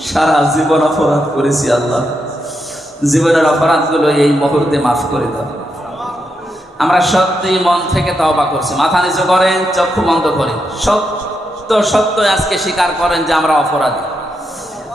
সারা জীবন অপরাধ করেছি আল্লাহ। জীবনের অপরাধগুলো এই মুহূর্তে মাফ করে দাও। আমরা সত্যি মন থেকে তওবা করছি। মাথা নিচু করেন, চক্ষু বন্ধ করেন। সত্য সত্য আজকে স্বীকার করেন যে আমরা অপরাধী।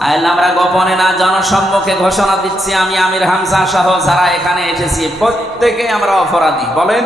আইল, আমরা গোপনে না জনসম্মুখে ঘোষণা দিচ্ছি, আমি আমির হামজা সহ যারা এখানে এসেছি, প্রত্যেকে আমরা অপরাধী। বলেন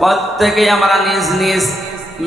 প্রত্যেকেই আমরা নিজ নিজ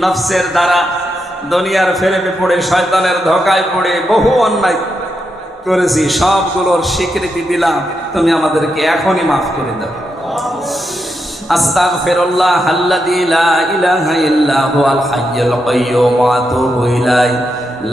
নফসের দ্বারা দুনিয়ার ফেরেপে পড়ে, শয়তানের ধোকায় পড়ে, বহু অন্যায় করেছি, সবগুলোর স্বীকৃতি দিলাম, তুমি আমাদেরকে এখনই মাফ করে দাও। আল্লাযী লা ইলাহা ইল্লা হুয়াল হাইয়ুল কাইয়্যুম, ওয়া আতুবু ইলাইহি।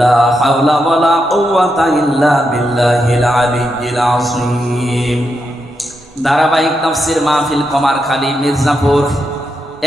লা হাওলা ওয়ালা কুওয়াতা ইল্লা বিল্লাহিল আলিয়্যিল আযীম। ধারাবাহিক তাফসীর মাহফিল কমারখালী, মির্জাপুর।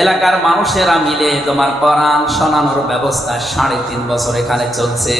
এলাকার মানুষেরা মিলে তোমার কোরআন শোনানোর ব্যবস্থা সাড়ে তিন বছর এখানে চলছে।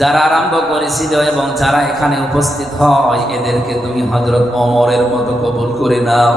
যারা আরম্ভ করেছিল এবং যারা এখানে উপস্থিত হয়, এদেরকে তুমি হজরত অমরের মতো কবুল করে নাও।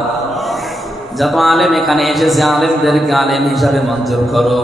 যত আলেম এখানে এসেছে, আলেমদেরকে আলেম হিসাবে মঞ্জুর করো।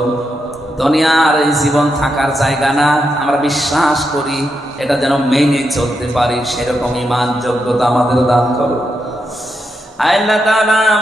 দুনিয়ার এই জীবন থাকার জায়গা না। আমরা বিশ্বাস করি এটা যেন মেনে চলতে পারি, সেরকম ইমান যোগ্যতা আমাদের দান করো।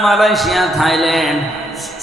মালয়েশিয়া, থাইল্যান্ড,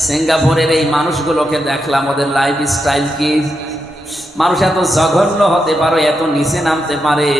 সিঙ্গাপুরের এই মানুষগুলোকে দেখলাম, ওদের লাইফ স্টাইল কি? মানুষ এত জঘন্য হতে পারে, এত নিচে নামতে পারে।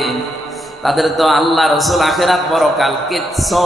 তাদের তো আল্লাহ রসুল আখেরাত পরকাল কিচ্ছু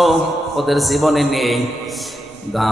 ওদের জীবনে নেই।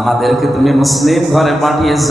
আমাদেরকে তুমি মুসলিম ঘরে পাঠিয়েছ,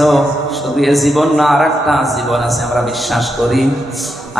শুধু এ জীবন না আর একটা জীবন আছে, আমরা বিশ্বাস করি।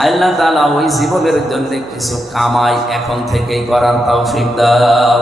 আল্লাহ তালা ওই জীবনের জন্য কিছু কামাই এখন থেকেই করার তৌফিক দাও।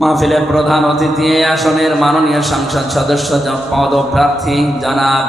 মাহফিলের প্রধান অতিথি আসনের মাননীয় সংসদ সদস্য পদপ্রার্থী জনাব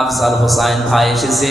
আফজাল হোসাইন ভাই এসেছে,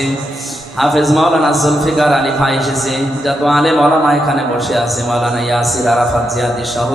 হাফেজ মাওলানা জুলফিকার আলী ভাই এসেছে, যত আলেম মৌলানা এখানে বসে আছে, মাওলানা ইয়াসির আরাফাত জিয়াদি সহ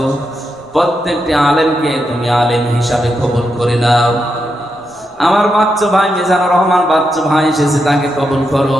প্রত্যেকটি আলেমকে তুমি আলেম হিসাবে কবুল করে নাও। আমার বাচ্চু ভাই মিজানুর রহমান বাচ্চু ভাই এসেছে, তাকে কবুল করো।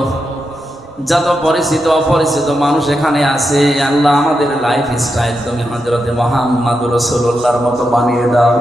যত পরিচিত অপরিচিত মানুষ এখানে আছে, আল্লাহ আমাদের লাইফ স্টাইল তুমি হজরতে মোহাম্মদ রসুল্লাহর মতো বানিয়ে দাও।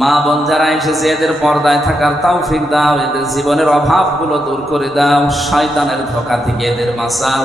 মা বোন যারা এসেছে, এদের পর্দায় থাকার তাও তৌফিক দাও, এদের জীবনের অভাবগুলো দূর করে দাও। শয়তানের ধোকা থেকে এদের বাঁচাও।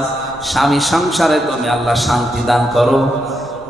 স্বামী সংসারে তুমি আল্লাহ শান্তি দান করো।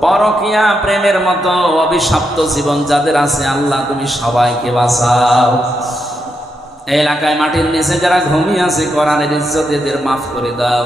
পরকিয়া প্রেমের মতো অভিশপ্ত জীবন যাদের আছে, আল্লাহ তুমি সবাইকে বাঁচাও। এলাকায় মাটির নিচে যারা ঘুমিয়ে আছে, কোরআনের ইজ্জত এদের মাফ করে দাও।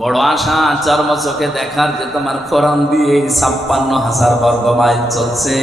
বড় আশা, চর্ম চোখে দেখার যে তোমার কোরআন দিয়ে ছাপ্পান্ন হাজার বর্গ মাইল চলছে।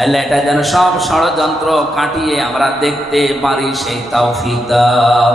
আল্লাহ এটা যেন সব ষড়যন্ত্র কাটিয়ে আমরা দেখতে পারি, সেই তৌফিক দাও।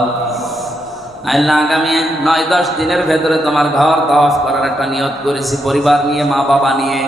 আল্লাহ আগামী নয়, দশ দিনের ভেতরে তোমার ঘর তওয়াফ করার একটা নিয়ত করেছি, পরিবার নিয়ে মা বাবা নিয়ে।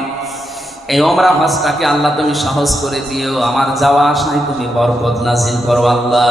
এই ওমরা হজটাকে আল্লাহ তুমি সাহস করে দিও আমার যাওয়া আসায় তুমি বরকত নাজিল করো আল্লাহ।